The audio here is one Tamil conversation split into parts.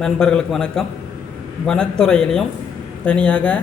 நண்பர்களுக்கு வணக்கம். வனத்துறையிலையும் தனியாக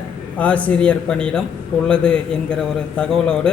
ஆசிரியர் பணியிடம் உள்ளது என்கிற ஒரு தகவலோடு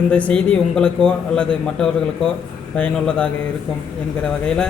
இந்த செய்தி உங்களுக்கோ அல்லது மற்றவர்களுக்கோ பயனுள்ளதாக இருக்கும் என்கிற வகையில்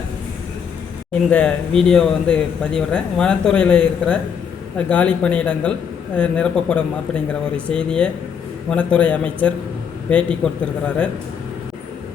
இந்த வீடியோ வந்து பதிவிடுறேன். வனத்துறையில் இருக்கிற காலி பணியிடங்கள் நிரப்பப்படும் அப்படிங்கிற ஒரு செய்தியை வனத்துறை அமைச்சர் பேட்டி கொடுத்துருக்கிறாரு.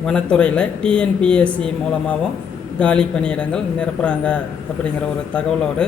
வனத்துறையில் டிஎன்பிஎஸ்சி மூலமாகவும் காலி பணியிடங்கள் நிரப்புகிறாங்க அப்படிங்கிற ஒரு தகவலோடு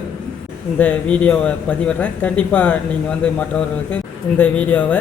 இந்த வீடியோவை பதிவிடுறேன். கண்டிப்பாக நீங்கள் வந்து மற்றவர்களுக்கு இந்த வீடியோவை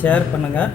ஷேர் பண்ணுங்கள்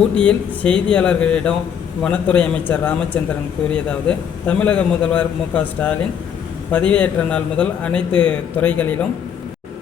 ஊட்டியில் செய்தியாளர்களிடம் வனத்துறை அமைச்சர் ராமச்சந்திரன் கூறியதாவது தமிழக முதல்வர் மு க ஸ்டாலின் பதவியேற்ற நாள் முதல் அனைத்து துறைகளிலும்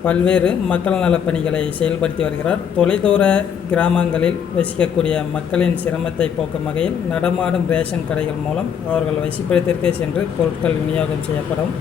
பல்வேறு மக்கள் நலப்பணிகளை செயல்படுத்தி வருகிறார். தொலைதூர கிராமங்களில் வசிக்கக்கூடிய மக்களின் சிரமத்தை போக்கும் வகையில் நடமாடும் ரேஷன் கடைகள் மூலம் அவர்கள் வசிப்பிடத்திற்கே சென்று பொருட்கள் விநியோகம் செய்யப்படும்.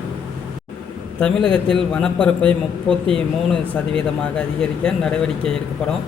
தமிழகத்தில் வனப்பரப்பை முப்பத்தி மூணு சதவீதமாக அதிகரிக்க நடவடிக்கை எடுக்கப்படும்.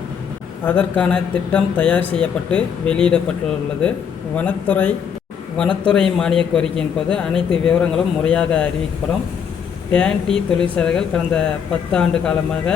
அதற்கான திட்டம் தயார் செய்யப்பட்டு வெளியிடப்பட்டுள்ளது. வனத்துறை வனத்துறை மானிய கோரிக்கையின் போது அனைத்து விவரங்களும் முறையாக அறிவிக்கப்படும். டேன் டீ தொழிற்சாலைகள் கடந்த பத்து ஆண்டு காலமாக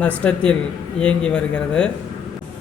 நஷ்டத்தில் இயங்கி வருகிறது.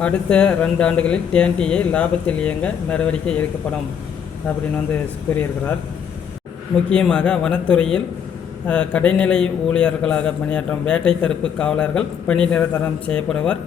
அடுத்த ரெண்டு ஆண்டுகளில் டேன் டீயை லாபத்தில் இயங்க நடவடிக்கை எடுக்கப்படும் அப்படின்னு வந்து கூறியிருக்கிறார். முக்கியமாக வனத்துறையில் கடைநிலை ஊழியர்களாக பணியாற்றும் வேட்டை தடுப்பு காவலர்கள் பணி நிரந்தரம் செய்யப்படுவர்.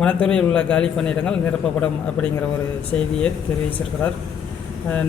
வனத்துறையில் உள்ள காலி பணியிடங்கள் நிரப்பப்படும் அப்படிங்கிற ஒரு செய்தியை தெரிவிச்சிருக்கிறார்.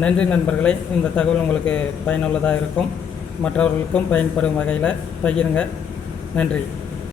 நன்றி நண்பர்களே இந்த தகவல் உங்களுக்கு பயனுள்ளதாக இருக்கும். மற்றவர்களுக்கும் பயன்படும் வகையில் பகிருங்க. நன்றி.